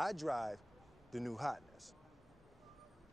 I drive the new hotness.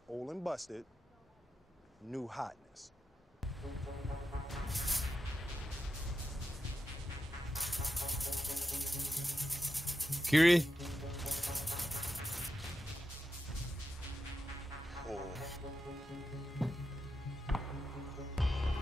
Old and busted, new hotness. Kiri? Oh.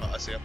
Oh, I see him.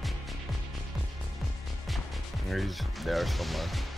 He's there somewhere.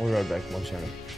I'll be right back. One second. Stay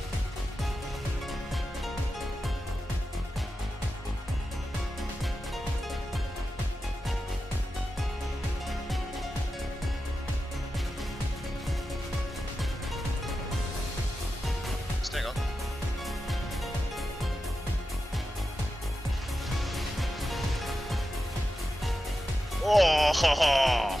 Oh!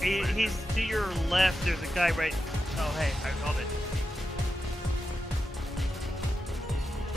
He, he's to your left. There's a guy right. Oh, hey, I called it.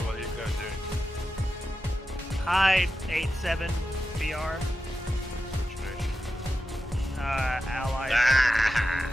What are you guys doing? Hi, 87 BR. Which nation? Uh, ally. Ah!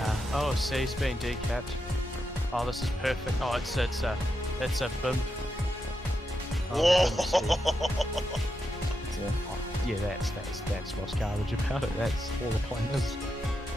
Uh, oh, C's been decapped. Oh, this is perfect. Oh, it's it's a it's a bump. Oh, Whoa! It's a- yeah, that's that's that's what's garbage about it. That's all the point is.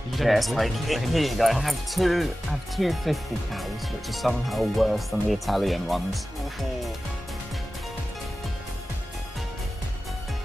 You Yeah, it's like weapons, here you go. Have two have two 50 cals, which are somehow worse than the Italian ones. Ooh.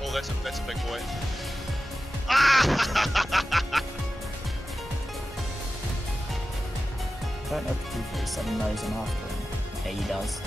Oh, that's a that's a big boy. Ah! I don't know if 247 knows him after him. Yeah, he does.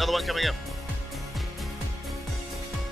Another one coming in.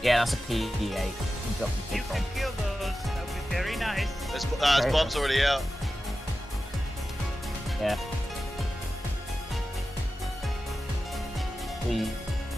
Yeah, that's a PEA. He You can kill those. That would be very nice. This, uh, this Okay. bomb's already out. Yeah. He,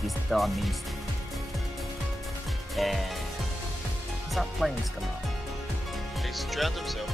he's done. He's. Yeah. Is that plane's come up? He's drowned himself.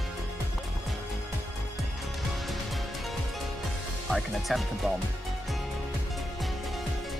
I can attempt to bomb.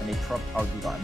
And. Oh, you got.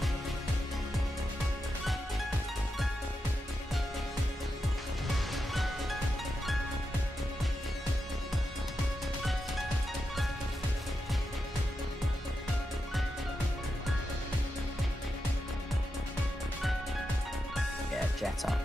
Yeah, jet up.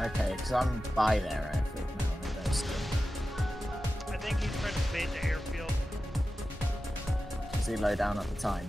Okay, because I'm by there he's trying to bait the airfield. Is he low down at the time?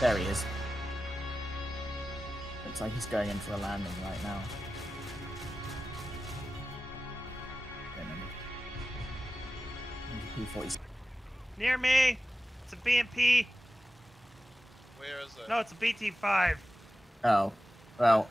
There he is. Looks like he's going in for a landing right now. P-40. Near me. It's a BMP. Where is it? No, it's a BT5. Oh, well,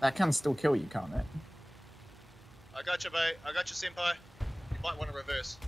that can still kill you, can't it? I got you, mate. I got you, senpai. You might want to reverse.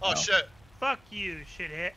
Oh, Oh. shit. Fuck you, shithead.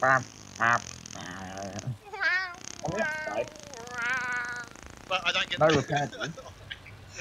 Bam, bam, bam. On the but I don't get No repair done.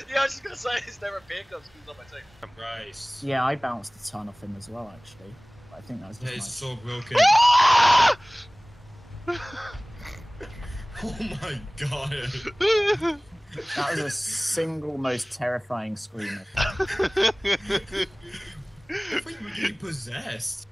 yeah, I was just gonna say, is there repair comes because he's on my team. Christ. Yeah, I bounced a ton off him as well, actually. I think that was just is my... so broken. oh my god. That was a single most terrifying scream. I've had. I thought you were getting possessed.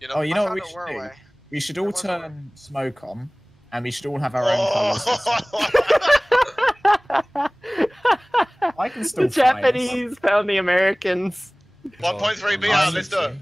You know, Oh, you I know what we should do? away. We should all There was turn smoke on, and we should all have our own colours. Oh! I can still the fly this. Japanese found the Americans. 1.3 BR, I'm let's do it.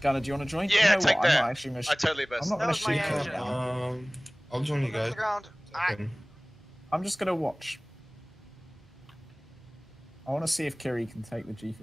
Gunner, do you want to join? Yeah, you know take what? I'm that. not actually gonna. I totally missed. I'm not That gonna shoot her Um, I'll join you guys. the ground. Second. I'm just gonna watch. I want to see if Kiri can take the G50.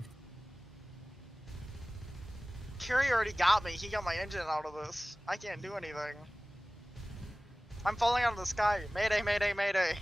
Curie already got me. He got my engine out of this. I can't do anything. I'm falling out of the sky. Mayday, mayday, mayday.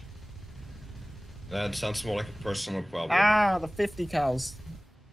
That sounds more like a personal problem. Ah, the 50 cals.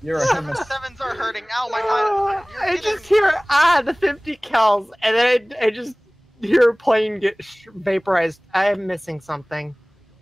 You're a Seven hummus. sevens are hurting. Ow, my god. pilot. You're I kidding just hear ah the 50 cows, and then I, I just hear a plane get sh- vaporized. I am missing something.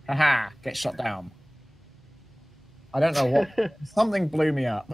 Haha, get shot down. I don't know what. Something blew me up.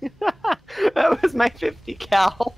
that was my 50 cal.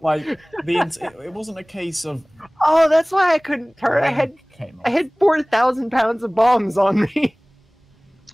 Like the int- it, it wasn't a case of Oh, that's why I couldn't turn. I had came I had 4,000 pounds of bombs on me.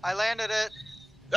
I landed it.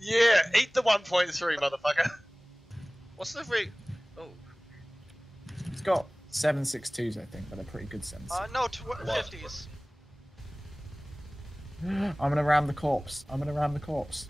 yeah, eat the 1.3, motherfucker. What's the free? Oh, It's got seven six twos, I think, but they're pretty good sense. Uh, no, tw- 50s. I'm gonna ram the corpse. I'm gonna ram the corpse.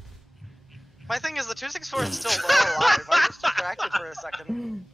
My thing is the 264 is still well alive. I was distracted for a second.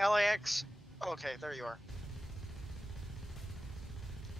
LAX. Okay, there you are.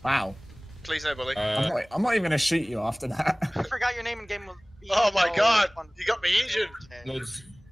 Wow. please no bully. I'm Uh, not. I'm not even gonna shoot you after that. I forgot your name in game. was- Oh my god, fun. you got me injured. Okay. no,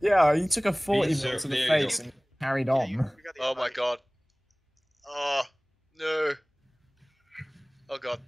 yeah, you took a 40 These to the there you face and carried Yeah, on. you- we got the Oh my god. Oh, no. Oh god.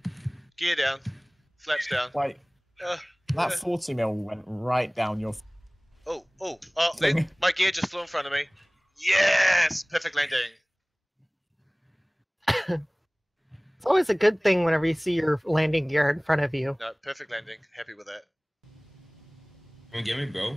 Gear down. Flaps down. Wait. Uh, that uh. 40 mil went right down your. Oh, oh, oh, Thing. my gear just flew in front of me. Yes! Perfect landing. It's always a good thing whenever you see your landing gear in front of you. No, perfect landing. Happy with that. come and get me, bro.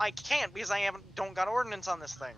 I can't because I haven't don't got ordnance on this thing.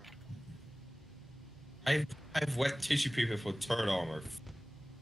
I've I've wet tissue paper for third armor.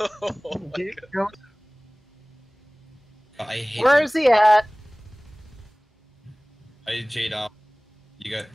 oh Dude, I hate. Where it. is he at? I Jade out. You got.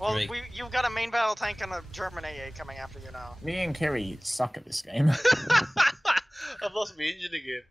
Well, Make- we you've got a main battle tank and a German AA coming after you now. Me and Kerry suck at this game. I've lost my engine again.